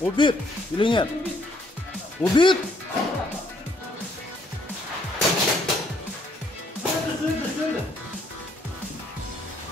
Убит или нет? Убит?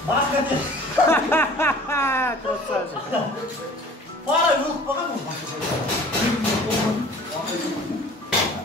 Красавчик.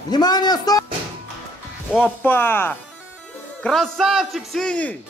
Внимание, стоп! Опа! Красавчик синий!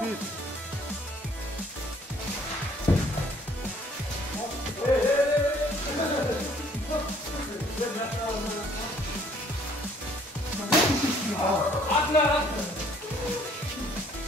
Убит.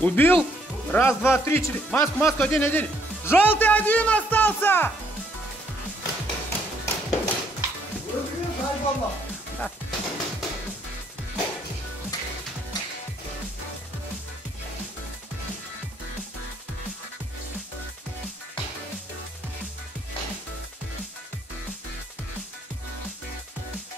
Убил? Раз, два, три, четыре. Маску, маску, один, один. Желтый один остался!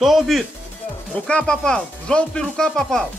Кто убит? Рука попал. Желтый рука попал.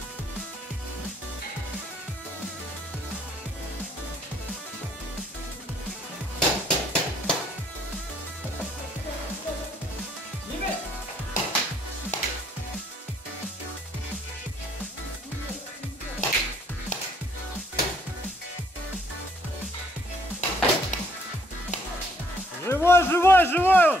Живой, живой, живой он!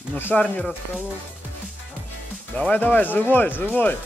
Ну шар не расколол. Давай, давай, живой, живой.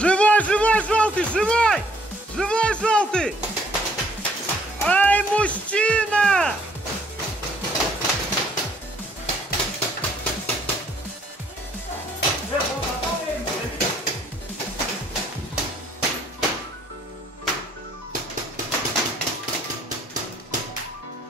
Живой, живой, желтый, живой! Живой, желтый! Ай, мужчина!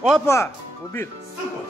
Опа! Убит. Сука!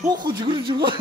Ты жүгіріп жүр ғой.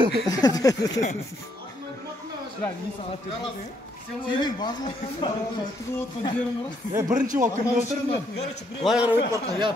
бірінші болып кірмей отырмын короче былай қарап бара я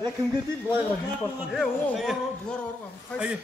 е кімге тиді былай қарай е ол бұлар бар ғой қайсы?